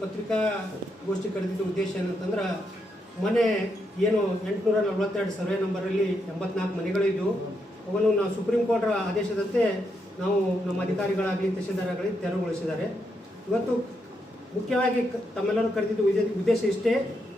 ಪತ್ರಿಕಾಗೋಷ್ಠಿ ಕರೆದಿದ್ದ ಉದ್ದೇಶ ಏನಂತಂದ್ರೆ, ಮನೆ ಏನು ಎಂಟುನೂರ ನಲವತ್ತೆರಡು ಸರ್ವೆ ನಂಬರಲ್ಲಿ ಎಂಬತ್ನಾಲ್ಕು ಮನೆಗಳಿದ್ದವು ಅವನ್ನು ನಾವು ಸುಪ್ರೀಂ ಕೋರ್ಟ್ರ ಆದೇಶದಂತೆ ನಾವು ನಮ್ಮ ಅಧಿಕಾರಿಗಳಾಗಲಿ ತಹಸೀಲ್ದಾರಾಗಲಿ ತೆರವುಗೊಳಿಸಿದ್ದಾರೆ. ಇವತ್ತು ಮುಖ್ಯವಾಗಿ ತಮ್ಮೆಲ್ಲರೂ ಕರೆದಿದ್ದು ಉದ್ದೇ- ಉದ್ದೇಶ ಇಷ್ಟೇ.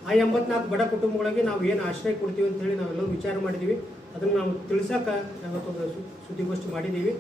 ಆ ಎಂಬತ್ನಾಲ್ಕು ಬಡ ಕುಟುಂಬಗಳಿಗೆ ನಾವು ಏನು ಆಶ್ರಯ ಕೊಡ್ತೀವಿ ಅಂತ ಹೇಳಿ ನಾವೆಲ್ಲರೂ ವಿಚಾರ ಮಾಡಿದ್ದೀವಿ ಅದನ್ನು ನಾವು ತಿಳಿಸೋಕೆ ಇವತ್ತೊಂದು ಸು- ಸುದ್ದಿಗೋಷ್ಠಿ ಮಾಡಿದ್ದೀವಿ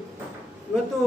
ಇವತ್ತು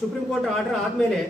ಸುಪ್ರೀಂ ಕೋರ್ಟ್ ಆರ್ಡರ್ ಆದಮೇಲೆ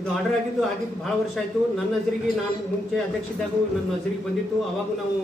ಇದು ಆರ್ಡರ್ ಆಗಿದ್ದು ಆಗಿದ್ದು ಭಾಳ ವರ್ಷ ಆಯಿತು. ನನ್ನ ನಜರಿಗೆ ನಾನು ಮುಂಚೆ ಅಧ್ಯಕ್ಷ ಇದ್ದಾಗೂ ನನ್ನ ನಜರಿಗೆ ಬಂದಿತ್ತು. ಅವಾಗ ನಾವು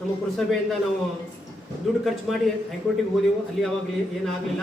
ನಮ್ಮ ಪುರಸಭೆಯಿಂದ ನಾವು ದುಡ್ಡು ಖರ್ಚು ಮಾಡಿ ಹೈಕೋರ್ಟಿಗೆ ಹೋದೆವು. ಅಲ್ಲಿ ಅವಾಗ ಏನಾಗಲಿಲ್ಲ.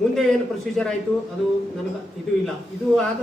ಮುಂದೆ ಏನು ಪ್ರೊಸೀಜರ್ ಆಯಿತು, ಅದು ನನಗೆ ಇದು ಇಲ್ಲ. ಇದು ಆದ,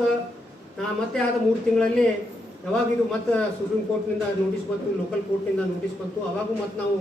ನಾ ಮತ್ತೆ ಆದ ಮೂರು ತಿಂಗಳಲ್ಲಿ ಯಾವಾಗ ಇದು ಮತ್ತೆ ಸುಪ್ರೀಂ ಕೋರ್ಟ್ನಿಂದ ನೋಟಿಸ್ ಬಂತು ಲೋಕಲ್ ಕೋರ್ಟ್ನಿಂದ ನೋಟಿಸ್ ಬಂತು. ಅವಾಗೂ ಮತ್ತೆ ನಾವು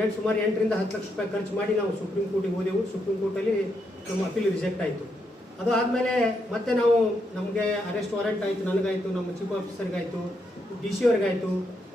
ಎಂಟು ಸುಮಾರು ಎಂಟರಿಂದ ಹತ್ತು ಲಕ್ಷ ರೂಪಾಯಿ ಖರ್ಚು ಮಾಡಿ ನಾವು ಸುಪ್ರೀಂ ಕೋರ್ಟಿಗೆ ಹೋದೆವು. ಸುಪ್ರೀಂ ಕೋರ್ಟಲ್ಲಿ ನಮ್ಮ ಅಪೀಲ್ ರಿಜೆಕ್ಟ್ ಆಯಿತು. ಅದು ಆದಮೇಲೆ ಮತ್ತೆ ನಾವು ನಮಗೆ ಅರೆಸ್ಟ್ ವಾರೆಂಟ್ ಆಯಿತು, ನನಗಾಯಿತು, ನಮ್ಮ ಚೀಫ್ ಆಫೀಸರ್ಗಾಯಿತು ಡಿ ಸಿ ಅವ್ರಿಗಾಯಿತು.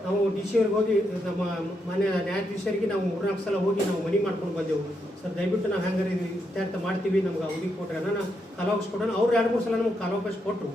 ನಾವು ಡಿ ಸಿ ಅವ್ರಿಗೆ ಹೋಗಿ, ನಮ್ಮ ಮನೆ ನ್ಯಾಯಾಧೀಶರಿಗೆ ನಾವು ಮೂರ್ನಾಲ್ಕು ಸಲ ಹೋಗಿ ನಾವು ಮನಿ ಮಾಡ್ಕೊಂಡು ಬಂದೆವು. ಸರ್, ದಯವಿಟ್ಟು ನಾವು ಇದು ಇತ್ಯರ್ಥ ಮಾಡ್ತೀವಿ, ನಮ್ಗೆ ಅವಧಿ ಕೊಟ್ಟರೆ ನಾನು ಕಾಲಾವಕಾಶ ಕೊಡೋಣ ಅವ್ರು ಎರಡು ಮೂರು ಸಲ ನಮ್ಗೆ ಕಾಲಾವಕಾಶ ಕೊಟ್ಟರು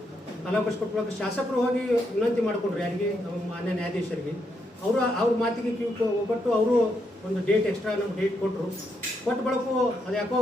ಕಾಲಾವಕಾಶ ಕೊಟ್ಟು ಶಾಸಕರು ಹೋಗಿ ವಿನಂತಿ ಮಾಡಿಕೊಂಡ್ರು ಯಾರಿಗೆ? ನಮ್ಮ ಮಾನ್ಯ ನ್ಯಾಯಾಧೀಶರಿಗೆ. ಅವರು ಅವ್ರ ಮಾತಿಗೆ ಒಬ್ಬಟ್ಟು ಅವರು ಒಂದು ಡೇಟ್ ಎಕ್ಸ್ಟ್ರಾ ನಮ್ಗೆ ಡೇಟ್ ಕೊಟ್ಟರು ಕೊಟ್ಟ ಬಳಕು ಅದು ಯಾಕೋ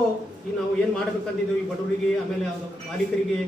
ಈ ನಾವು ಏನು ಮಾಡಬೇಕಂದಿದ್ದೇವೆ ಈ ಬಡವರಿಗೆ, ಆಮೇಲೆ ಮಾಲೀಕರಿಗೆ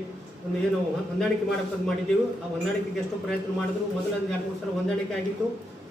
ಒಂದು ಏನು ಹೊಂದಾಣಿಕೆ ಮಾಡಬೇಕಂತ ಮಾಡಿದ್ದೀವಿ. ಆ ಹೊಂದಾಣಿಕೆಗೆ ಎಷ್ಟೋ ಪ್ರಯತ್ನ ಮಾಡಿದ್ರು. ಮೊದಲ ಎರಡು ಮೂರು ಸಲ ಹೊಂದಾಣಿಕೆ ಆಗಿತ್ತು.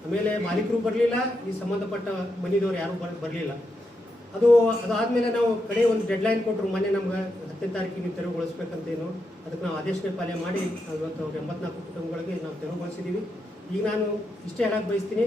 ಆಮೇಲೆ ಮಾಲೀಕರು ಬರಲಿಲ್ಲ, ಈ ಸಂಬಂಧಪಟ್ಟ ಮನಿದವ್ರು ಯಾರೂ ಬರ್ ಬರಲಿಲ್ಲ. ಅದು ಅದಾದಮೇಲೆ ನಾವು ಕಡೆ ಒಂದು ಡೆಡ್ಲೈನ್ ಕೊಟ್ಟರು ಮನೆ ನಮ್ಗೆ ಹತ್ತನೇ ತಾರೀಕಿಗೆ ತೆರವುಗೊಳಿಸ್ಬೇಕಂತೇನು. ಅದಕ್ಕೆ ನಾವು ಆದೇಶನೇ ಪಾಲನೆ ಮಾಡಿ, ನಾವು ಇವತ್ತು ಎಂಬತ್ನಾಲ್ಕು ಕುಟುಂಬಗಳಿಗೆ ನಾವು ತೆರವುಗೊಳಿಸಿದ್ದೀವಿ ಈಗ ನಾನು ಇಷ್ಟೇ ಹೇಳಕ್ಕೆ ಬಯಸ್ತೀನಿ,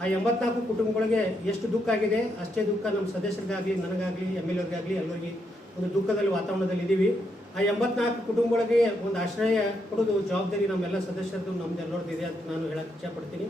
ಆ ಎಂಬತ್ನಾಲ್ಕು ಕುಟುಂಬಗಳಿಗೆ ಎಷ್ಟು ದುಃಖ ಆಗಿದೆ, ಅಷ್ಟೇ ದುಃಖ ನಮ್ಮ ಸದಸ್ಯರಿಗಾಗಲಿ, ನನಗಾಗಲಿ, ಎಂ ಎಲ್ ಎಗಾಗಲಿ ಎಲ್ಲರಿಗೆ ಒಂದು ದುಃಖದಲ್ಲಿ ವಾತಾವರಣದಲ್ಲಿ ಇದ್ದೀವಿ ಆ ಎಂಬತ್ನಾಲ್ಕು ಕುಟುಂಬಗಳಿಗೆ ಒಂದು ಆಶ್ರಯ ಕೊಡೋದು ಜವಾಬ್ದಾರಿ ನಮ್ಮೆಲ್ಲ ಸದಸ್ಯರದ್ದು, ನಮ್ದು ಎಲ್ಲರದ್ದು ಇದೆ ಅಂತ ನಾನು ಹೇಳಕ್ಕೆ ಇಷ್ಟಪಡ್ತೀನಿ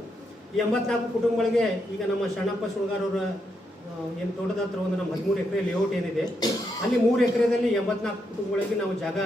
ಈ ಎಂಬತ್ನಾಲ್ಕು ಕುಟುಂಬಗಳಿಗೆ ಈಗ ನಮ್ಮ ಶರಣಪ್ಪ ಸುಳ್ಗಾರವರ ಏನು ತೋಟದ ಹತ್ರ ಒಂದು ನಮ್ಮ ಹದಿಮೂರು ಎಕರೆ ಲೇಔಟ್ ಏನಿದೆ, ಅಲ್ಲಿ ಮೂರು ಎಕರೆದಲ್ಲಿ ಎಂಬತ್ನಾಲ್ಕು ಕುಟುಂಬಗಳಿಗೆ ನಾವು ಜಾಗ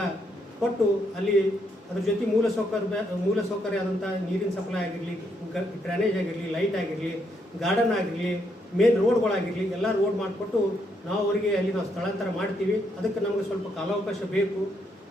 ಕೊಟ್ಟು ಅಲ್ಲಿ ಅದ್ರ ಜೊತೆ ಮೂಲ ಸೌಕರ್ಯ ಮೂಲ ಸೌಕರ್ಯ ಆದಂಥ ನೀರಿನ ಸಪ್ಲೈ ಆಗಿರಲಿ ಡ್ರೈನೇಜ್ ಆಗಿರಲಿ, ಲೈಟ್ ಆಗಿರಲಿ, ಗಾರ್ಡನ್ ಆಗಿರಲಿ, ಮೇನ್ ರೋಡ್ಗಳಾಗಿರಲಿ, ಎಲ್ಲ ರೋಡ್ ಮಾಡಿಕೊಟ್ಟು ನಾವು ಅವರಿಗೆ ಅಲ್ಲಿ ನಾವು ಸ್ಥಳಾಂತರ ಮಾಡ್ತೀವಿ. ಅದಕ್ಕೆ ನಮಗೆ ಸ್ವಲ್ಪ ಕಾಲಾವಕಾಶ ಬೇಕು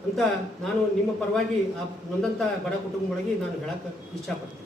ಅಂತ ನಾನು ನಿಮ್ಮ ಪರವಾಗಿ ಆ ನೊಂದಂಥ ಬಡ ಕುಟುಂಬಗಳಿಗೆ ನಾನು ಹೇಳಕ್ಕೆ ಇಷ್ಟಪಡ್ತೀನಿ.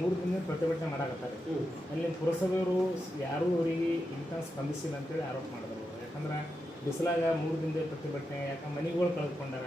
ಮೂರು ದಿನ ಪ್ರತಿಭಟನೆ ಮಾಡಾಕತ್ತಾರೆ. ಅಲ್ಲಿ ಪುರಸಭೆಯವರು ಯಾರೂ ಅವರಿಗೆ ಇಂಥ ಸ್ಪಂದಿಸಿಲ್ಲ ಅಂತೇಳಿ ಆರೋಪ ಮಾಡಿದ್ರು. ಯಾಕಂದ್ರೆ ಬಿಸಿಲಾಗ ಮೂರು ದಿನದ ಪ್ರತಿಭಟನೆ ಯಾಕಂದ್ರೆ ಮನೆಗಳು ಕಳೆದುಕೊಂಡಾರ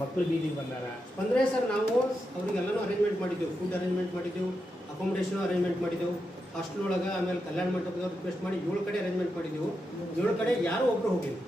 ಮಕ್ಕಳು ಬೀದಿಗೆ ಬಂದಾರ. ಅಂದರೆ ಸರ್ ನಾವು ಅವ್ರಿಗೆಲ್ಲನೂ ಅರೇಂಜ್ಮೆಂಟ್ ಮಾಡಿದ್ದೆವು ಫುಡ್ ಅರೇಂಜ್ಮೆಂಟ್ ಮಾಡಿದ್ದೆವು ಅಕಾಮಿಡೇಷನ್ ಅರೇಂಜ್ಮೆಂಟ್ ಮಾಡಿದ್ದೆವು. ಹಾಸ್ಟೆಲ್ ಒಳಗೆ ಆಮೇಲೆ ಕಲ್ಯಾಣ ಮಂಟಪದವ್ರು ರಿಕ್ವೆಸ್ಟ್ ಮಾಡಿ ಏಳು ಕಡೆ ಅರೇಂಜ್ಮೆಂಟ್ ಮಾಡಿದ್ದೆವು. ಏಳು ಕಡೆ ಯಾರು ಒಬ್ಬರು ಹೋಗಿಲ್ಲ.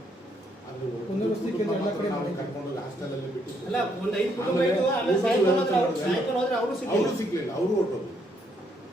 ಅಲ್ಲ ಒಂದು ಐದು ಕುಟುಂಬ ಇದ್ದು ಆಮೇಲೆ ಸಾಯಂಕಾಲ ಹೋದ್ರೆ ಅವ್ರು ಸಾಯಂಕಾಲ ಹೋದ್ರೆ ಅವರು ಸಿಗಲಿಲ್ಲ. ಅವರು ಹೊರಟೋದು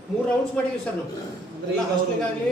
ಮೂರು ರೌಂಡ್ಸ್ ಮಾಡಿದ್ವಿ ಸರ್ ನಾವು. ಅಂದ್ರೆ ಎಲ್ಲ ಹಾಸ್ಟೆಲ್ಗಾಗಲಿ?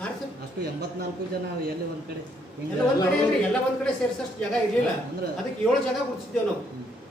ಹಾಂ ಸರ್ ಅಷ್ಟು ಎಂಬತ್ನಾಲ್ಕು ಜನ ಎಲ್ಲಿ ಒಂದ್ ಕಡೆ? ಹಿಂಗ ಎಲ್ಲ ಒಂದ್ ಕಡೆ ಇಲ್ರಿ ಎಲ್ಲ ಒಂದ್ ಕಡೆ ಸೇರ್ಸಷ್ಟು ಜಾಗ ಇರಲಿಲ್ಲ. ಅಂದ್ರೆ- ಅದಕ್ಕೆ ಏಳು ಜಾಗ ಗುರುತಿಸಿದ್ದೇವೆ ನಾವು.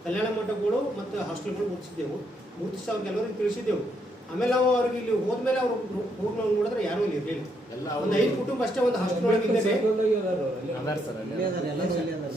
ಕಲ್ಯಾಣ ಮಂಟಪಗಳು ಮತ್ತು ಹಾಸ್ಟೆಲ್ಗಳು ಗುರುತಿಸಿದ್ದೆವು. ಗುರುತಿಸಿ ಅವ್ರಿಗೆ ಎಲ್ಲರಿಗೂ ತಿಳಿಸಿದ್ದೆವು. ಆಮೇಲೆ ನಾವು ಅವ್ರಿಗೆ ಇಲ್ಲಿ ಹೋದ್ಮೇಲೆ ಅವ್ರು ಹೋಗಿ ನಾವು ನೋಡಿದ್ರೆ ಯಾರೂ ಇಲ್ಲಿ ಇರಲಿಲ್ಲ. ಎಲ್ಲ ಒಂದು ಐದು ಕುಟುಂಬ ಅಷ್ಟೇ ಒಂದು ಹಾಸ್ಟೆಲ್ ಒಳಗೆ ಇದ್ದೇವೆ ಅದಾರ ಸರ್ ಇಲ್ಲೇ ಅಲ್ಲಿ ಅದಾರ ಎಲ್ಲರೂ ಇಲ್ಲೇ ಅದಾರ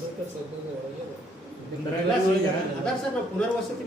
ಪುನರ್ವಸತಿ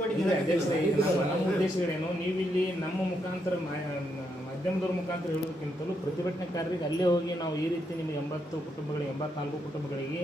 ನಮ್ಮ ಉದ್ದೇಶಗಳೇನು ನೀವಿಲ್ಲಿ ನಮ್ಮ ಮುಖಾಂತರ ಮಾ- ಮಾಧ್ಯಮದವ್ರ ಮುಖಾಂತರ ಹೇಳೋದಕ್ಕಿಂತಲೂ ಪ್ರತಿಭಟನಾಕಾರರಿಗೆ ಅಲ್ಲೇ ಹೋಗಿ ನಾವು ಈ ರೀತಿ ನಿಮಗೆ ಎಂಬತ್ತು ಕುಟುಂಬಗಳಿಗೆ ಎಂಬತ್ನಾಲ್ಕು ಕುಟುಂಬಗಳಿಗೆ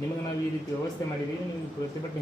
ನಿಮಗೆ ನಾವು ಈ ರೀತಿ ವ್ಯವಸ್ಥೆ ಮಾಡಿದ್ದೀವಿ ನೀವು ಪ್ರತಿಭಟನೆ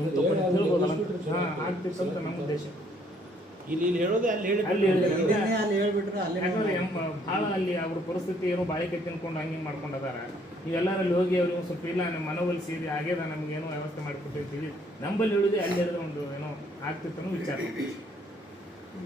ಹಾಂ ಆಗ್ತಿತ್ತು ಅಂತ ನಮ್ಮ ಉದ್ದೇಶ. ಇಲ್ಲಿ ಇಲ್ಲಿ ಹೇಳೋದೇ ಅಲ್ಲಿ ಹೇಳಿ ಅಲ್ಲಿ ಹೇಳಿದ್ರೆ ಇದನ್ನೇ ಅಲ್ಲಿ ಹೇಳ್ಬಿಟ್ರೆ ಅಲ್ಲೇ ಯಾಕಂದ್ರೆ ಎಂ- ಭಾಳ ಅಲ್ಲಿ ಅವ್ರ ಪರಿಸ್ಥಿತಿ ಏನೋ ಬಾಳಿಕೆ ತಿನ್ಕೊಂಡು ಹಂಗೆ ಮಾಡ್ಕೊಂಡು ಅದಾರ ಇವೆಲ್ಲ ಅಲ್ಲಿ ಹೋಗಿ ಅವ್ರಿಗೆ ಒಂದು ಸ್ವಲ್ಪ ಇಲ್ಲ ನಮ್ಮ ಮನವೊಲಿಸಿ ಸೇರಿ ಆಗ್ಯದ ನಮ್ಗೆ ಏನೋ ವ್ಯವಸ್ಥೆ ಮಾಡಿಕೊಟ್ಟಿರ್ತೀವಿ ನಂಬಲ್ಲಿ ಹೇಳುದೇ ಅಲ್ಲಿ ಹೇಳಿದ್ರೆ ಒಂದು ಏನೋ ಆಗ್ತಿತ್ತು ಅನ್ನೋ ವಿಚಾರ.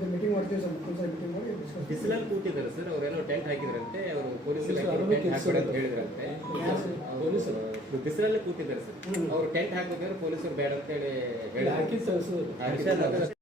ಮೀಟಿಂಗ್ ಮಾಡ್ತೀವಿ ಸರ್ ಮತ್ತೊಂದ್ಸಲ ಮೀಟಿಂಗ್ ಮಾಡಿ discuss ಬಿಸಿಲಲ್ಲಿ ಕೂತಿದ್ದಾರೆ ಸರ್ ಅವರೆಲ್ಲ ಟೆಂಟ್ ಹಾಕಿದ್ರಂತೆ ಅವರು ಪೊಲೀಸ್ ಟೆಂಟ್ ಹಾಕ್ಬೇಡಿ ಅಂತ ಹೇಳಿದ್ರಂತೆ? ಪೊಲೀಸರು ಬಿಸಿಲಲ್ಲಿ ಕೂತಿದ್ದಾರೆ ಸರ್. ಅವರು ಟೆಂಟ್ ಹಾಕ್ಬೇಕಾದ್ರೆ ಪೊಲೀಸರು ಬೇಡ ಅಂತ ಹೇಳಿ ಹೇಳಿದ್ರು. ಸರ್.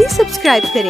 भी सब्सक्राइब करें।